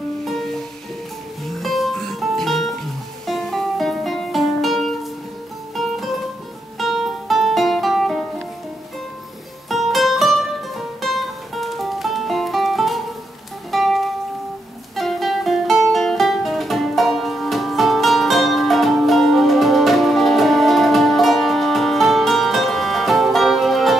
了。